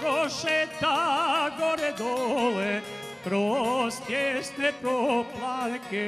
prošeta gore dole, kroz tjesne proplanke.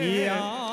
Ja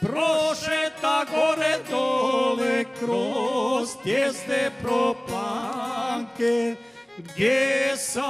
prošeta gore dole kroz tjesne proplanke gdje sam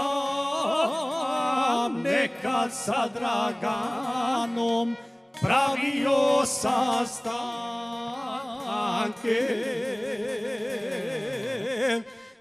nekad sa Draganom pravio sastanke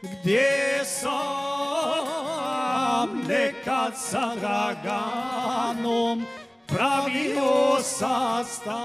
где сам лекаться раганом пробьется станки.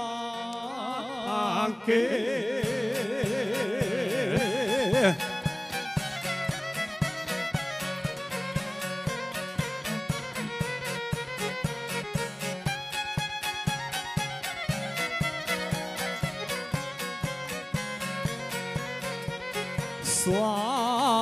Слава!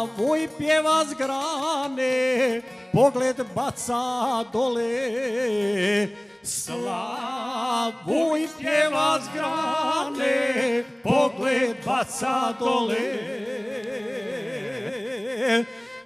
Slavuj pjeva s grane, pogled baca dole. Slavuj pjeva s grane, pogled baca dole.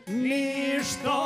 Ništa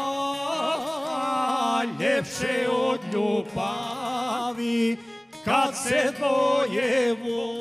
ljepše od ljubavi, kad se dvoje vole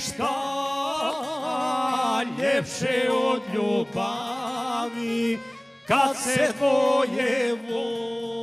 ništa ljepše od ljubavi kad se dvoje vole.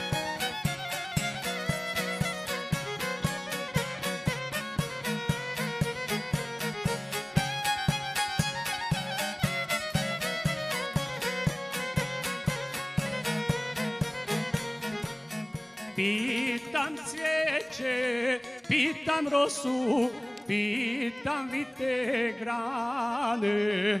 Pitam cvijeće, pitam rosu, pitam vite grane.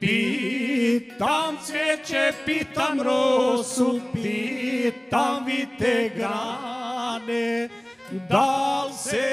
Pitam cvijeće, pitam rosu, pitam vite grane, da li se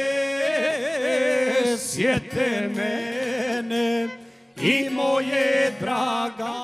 sjete mene i moje dragane.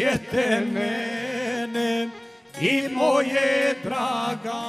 siete menen i moje dragane.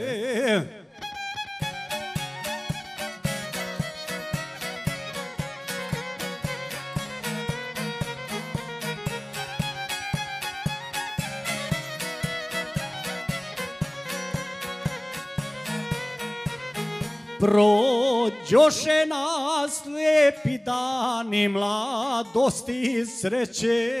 Pro Prođoše nas lijepi dani mladosti i sreće.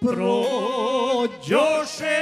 Prođoše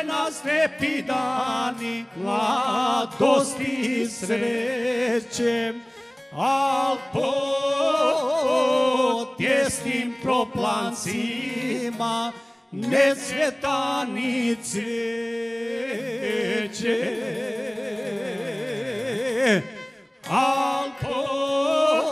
nas lijepi dani mladosti i sreće. Al po tjesnim proplancima ne cvjeta ni cvijeće. al pod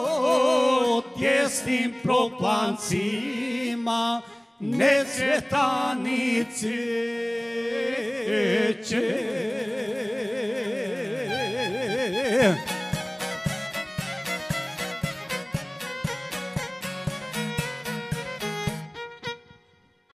tjesnim proplancima nezvjetanice će